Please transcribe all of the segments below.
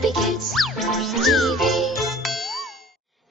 Happy Kids TV.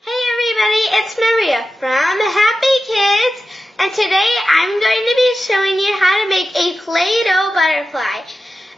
Hey everybody, it's Maria from Happy Kids, and today I'm going to be showing you how to make a Play-Doh butterfly.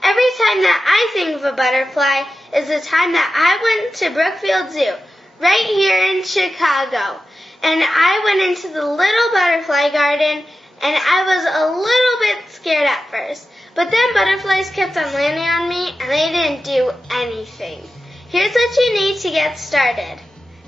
Every time that I think of a butterfly is the time that I went to Brookfield Zoo, right here in Chicago. And I went into the little butterfly garden and I was a little bit scared at first. But then butterflies kept on landing on me and they didn't do anything. Here's what you need to get started.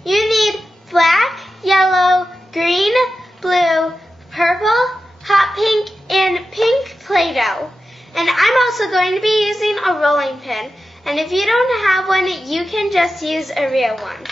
You need black, yellow, green, blue, purple, hot pink, and pink Play-Doh. And I'm also going to be using a rolling pin. And if you don't have one, you can just use a real one.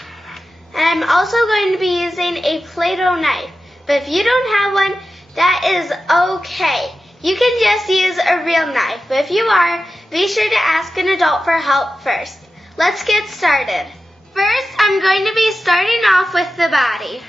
And I'm also going to be using a Play-Doh knife. But if you don't have one, that is okay. You can just use a real knife, but if you are, be sure to ask an adult for help first. Let's get started. First, I'm going to be starting off with the body.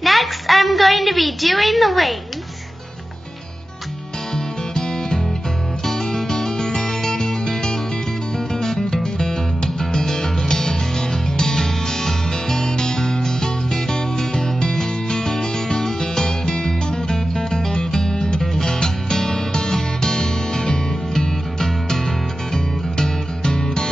Next, I'm going to be doing the wings.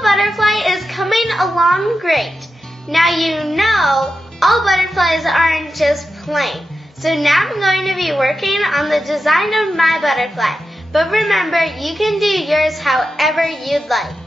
Butterfly is coming along great. Now you know all butterflies aren't just plain. So now I'm going to be working on the design of my butterfly. But remember, you can do yours however you'd like.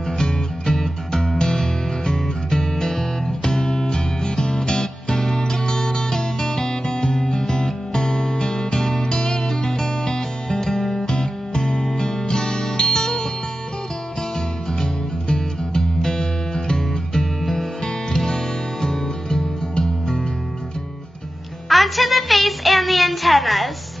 The face and the antennas.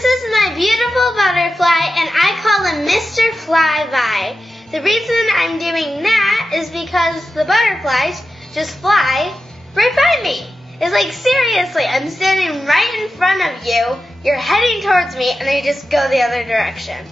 This is my beautiful butterfly, and I call him Mr. Flyby. The reason I'm doing that is because the butterflies just fly right by me. It's like seriously, I'm standing right in front of you, you're heading towards me, and they just go the other direction.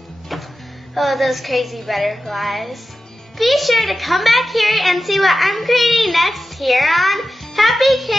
Oh, those crazy butterflies. Be sure to come back here and see what I'm creating next here on Happy Kids.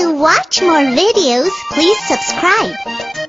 To watch more videos, please subscribe.